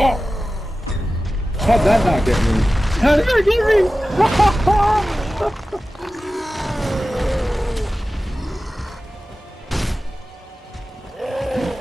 How'd that not get me? How did that get me?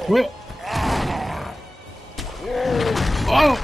Wait. Oh!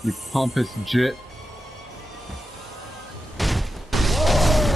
you pompous jit.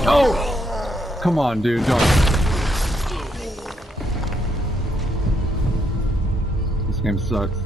Oh! Come on, dude, don't. This game sucks.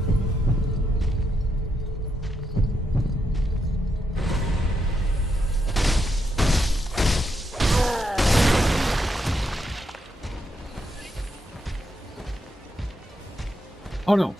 Oh no.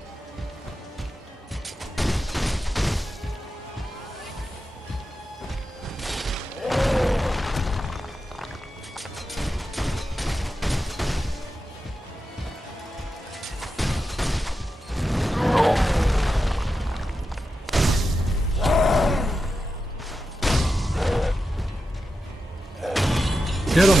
Get him!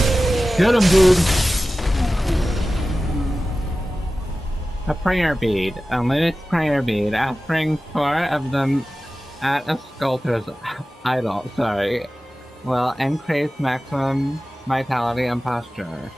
Get him, dude! A prayer bead, a lit prayer bead, offering four of them at a sculptor's idol, sorry, will increase maximum vitality and posture.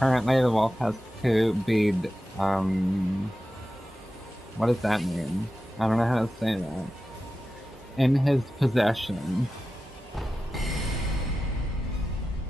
Currently, the wolf has two bead, um, what does that mean? I don't know how to say that. In his possession.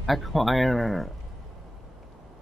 Acquire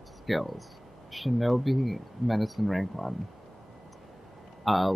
skills. Shinobi medicine rank one. Uh,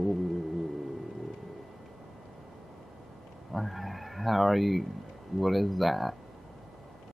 how are you? What is that?